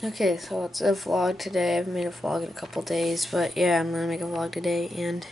Okay, so it's a vlog today. I've made a vlog in a couple days, but yeah, I'm gonna make a vlog today, and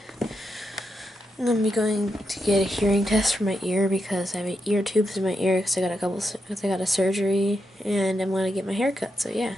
I'm gonna be going to get a hearing test for my ear because I have ear tubes in my ear because I got a couple, because I got a surgery, and I'm gonna get my hair cut. So yeah.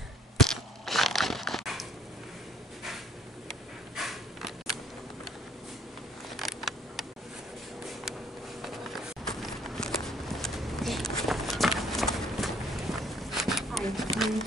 Blue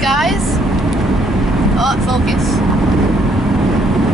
skies. Oh, focus.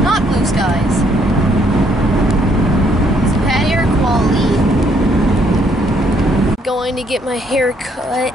Not blue skies. Superior quality. Going to get my hair cut.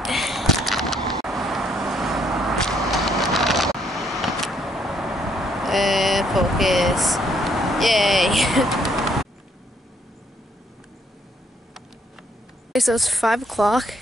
Uh, focus. Yay. so it's 5 o'clock.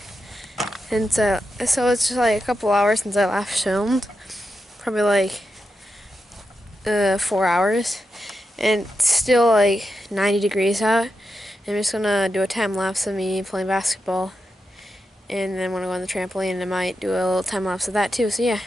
And so, so it's just like a couple hours since I last filmed. Probably like uh, four hours. And still like 90 degrees out. I'm just gonna do a time lapse of me playing basketball. And then when I go on the trampoline, I might do a little time lapse of that too. So yeah.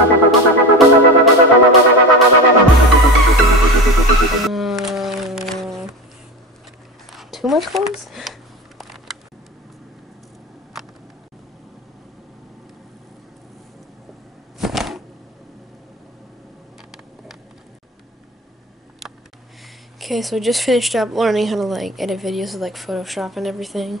Okay, so just finished up learning how to like edit videos with like Photoshop and everything.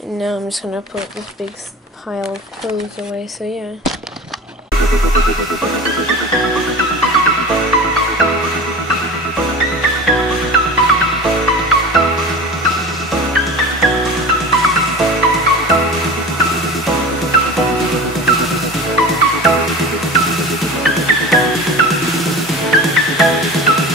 And now I'm just gonna put this big pile of clothes away, so yeah.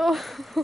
No. I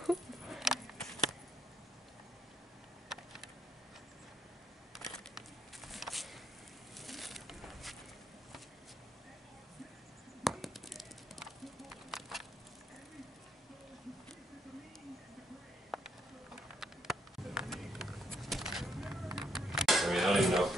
mean, I don't even know.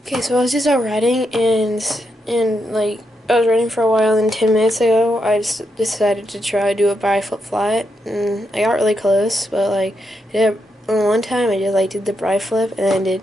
Okay, so I was just out riding and and like I was running for a while and ten minutes ago I just decided to try to do a bri flip flat and I got really close but like on one time I just like did the bri flip and then did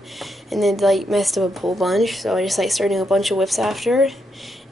and then like messed up a pull bunch so I just like started doing a bunch of whips after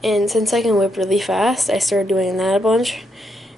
and since I can whip really fast I started doing that a bunch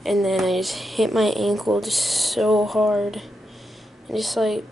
and then I just hit my ankle just so hard and just like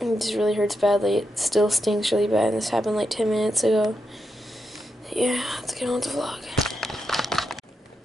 it just really hurts badly. It still stings really bad, and this happened like 10 minutes ago. Yeah, let's get on with the vlog.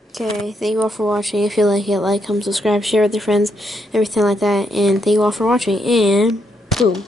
Okay, thank you all for watching. If you like it, like, comment, subscribe, share with your friends, everything like that. And thank you all for watching, and boom.